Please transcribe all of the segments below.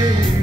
Yeah.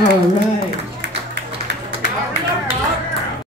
All right.